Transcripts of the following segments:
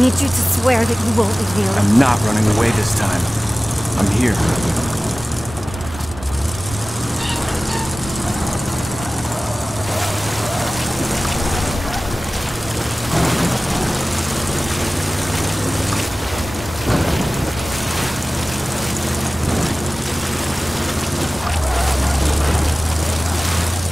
I need you to swear that you won't leave me alone. I'm not running away this time. I'm here.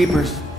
Keepers.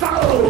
sala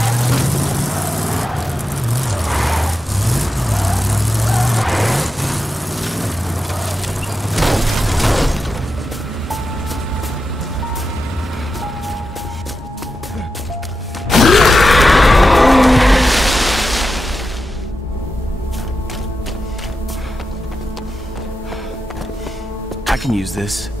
can use this.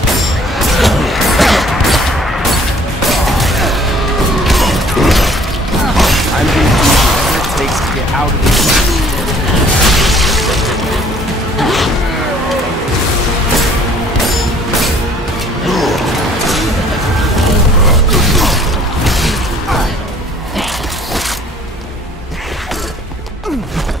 Ugh!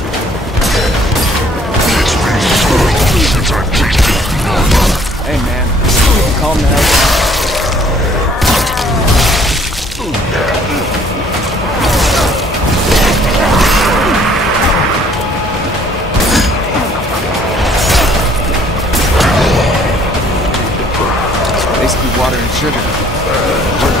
Basically water and sugar.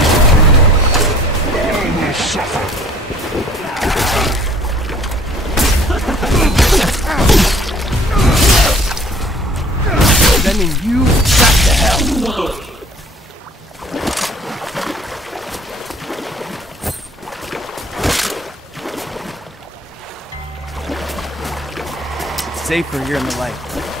Safer here in the light.